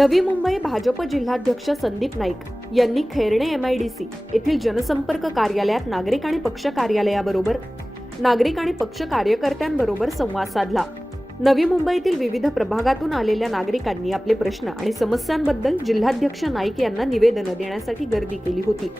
नवी मुंबई भाजप जिल्हाध्यक्ष संदीप नाईक यांनी खैरणे एमआयडीसी येथील जनसंपर्क कार्यालयात नागरिक आणि पक्ष कार्यालयाबरोबर नागरिक आणि पक्ष कार्यकर्त्यांबरोबर संवाद साधला. नवी मुंबईतील विविध प्रभागातून आलेल्या नागरिकांनी आपले प्रश्न आणि समस्यांबद्दल जिल्हाध्यक्ष नाईक यांना निवेदनं देण्यासाठी गर्दी केली होती.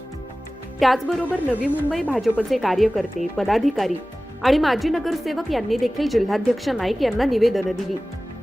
त्याचबरोबर नवी मुंबई भाजपचे कार्यकर्ते पदाधिकारी आणि माजी नगरसेवक यांनी देखील जिल्हाध्यक्ष नाईक यांना निवेदनं दिली.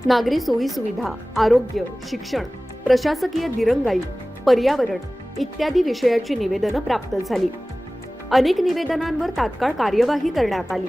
नागरी सोयी सुविधा आरोग्य शिक्षण प्रशासकीय दिरंगाई पर्यावरण इत्यादी विषयाची निवेदनं प्राप्त झाली. अनेक निवेदनांवर तात्काळ कार्यवाही करण्यात आली.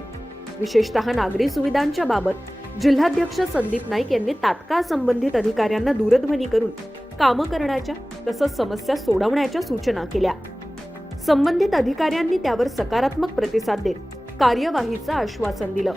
विशेषतः नागरी सुविधांच्या बाबत जिल्हाध्यक्ष संदीप नाईक यांनी तात्काळ संबंधित अधिकाऱ्यांना दूरध्वनी करून कामं करण्याच्या तसंच समस्या सोडवण्याच्या सूचना केल्या. संबंधित अधिकाऱ्यांनी त्यावर सकारात्मक प्रतिसाद देत कार्यवाहीचं आश्वासन दिलं.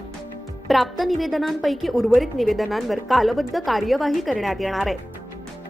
प्राप्त निवेदनांपैकी उर्वरित निवेदनांवर कालबद्ध कार्यवाही करण्यात येणार आहे.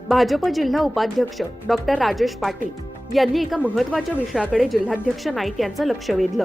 भाजप जिल्हा उपाध्यक्ष डॉक्टर राजेश पाटील यांनी एका महत्त्वाच्या विषयाकडे जिल्हाध्यक्ष नाईक यांचं लक्ष वेधलं.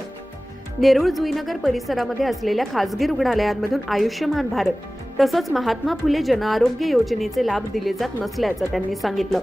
नेरूळ जुईनगर परिसरामध्ये असलेल्या खासगी रुग्णालयांमधून आयुष्यमान भारत तसंच महात्मा फुले जनआरोग्य योजनेचे लाभ दिले जात नसल्याचं त्यांनी सांगितलं.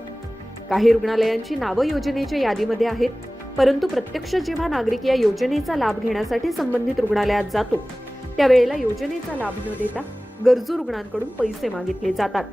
काही रुग्णालयांची नावं योजनेच्या यादीमध्ये आहेत परंतु प्रत्यक्ष जेव्हा नागरिक या योजनेचा लाभ घेण्यासाठी संबंधित रुग्णालयात जातो त्यावेळेला योजनेचा लाभ न देता गरजू रुग्णांकडून पैसे मागितले जातात.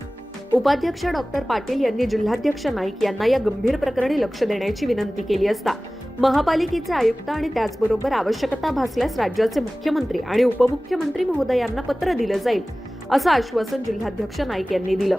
उपाध्यक्ष डॉक्टर पाटील यांनी जिल्हाध्यक्ष नाईक यांना या गंभीर प्रकरणी लक्ष देण्याची विनंती केली असता महापालिकेचे आयुक्त आणि त्याचबरोबर आवश्यकता भासल्यास राज्याचे मुख्यमंत्री आणि उपमुख्यमंत्री महोदयांना पत्र दिलं जाईल असं आश्वासन जिल्हाध्यक्ष नाईक यांनी दिलं.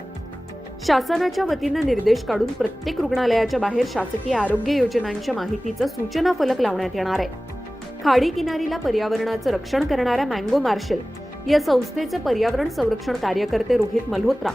शासनाच्या वतीनं निर्देश काढून प्रत्येक रुग्णालयाच्या बाहेर शासकीय आरोग्य योजनांच्या माहितीचा सूचना फलक लावण्यात येणार आहे. खाडी किनारीला पर्यावरणाचं रक्षण करणाऱ्या मँगो मार्शल या संस्थेचे पर्यावरण संरक्षण कार्यकर्ते रोहित मल्होत्रा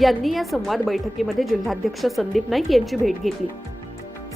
यांनी या संवाद बैठकीमध्ये जिल्हाध्यक्ष संदीप नाईक यांची भेट घेतली.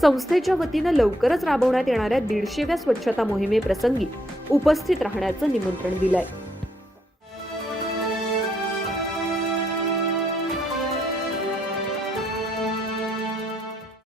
संस्थेच्या वतीनं लवकरच राबवण्यात येणाऱ्या दीडशेव्या स्वच्छता मोहिमेप्रसंगी उपस्थित राहण्याचं निमंत्रण दिलंय.